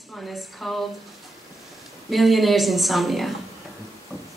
next one is called Millionaire's Insomnia.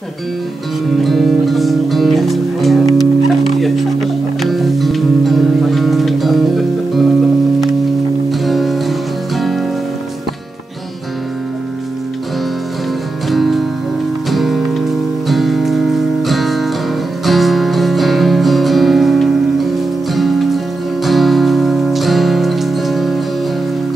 Hmm.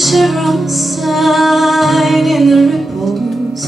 Chevron sign in the ripples?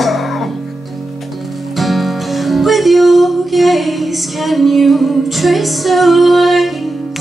With your gaze, can you trace the lines?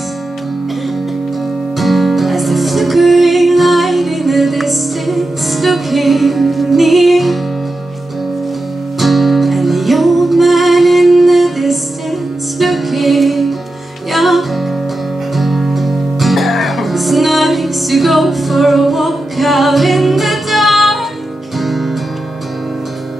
As the flickering light in the distance looking near And the old man in the distance looking to go for a walk out in the dark.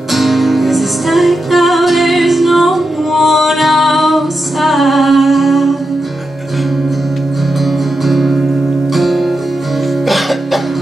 Cause it's night now, there's no one outside.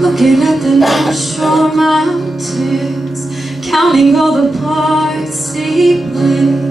Looking at the North Shore mountains Counting all the parts, he seaplanes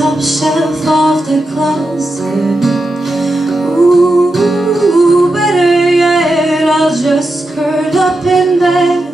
top shelf of the closet. Ooh, better yet, I'll just curl up in bed.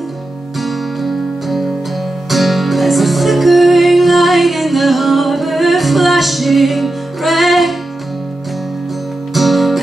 As the flickering light in the harbor flashing red,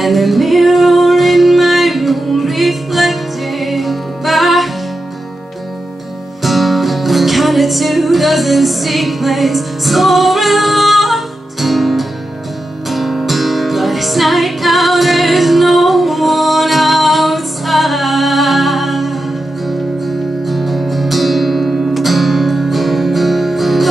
and the mirror Counted two dozen seaplanes soaring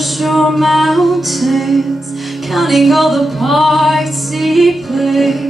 North Shore mountains, counting all the parts, seaplanes. My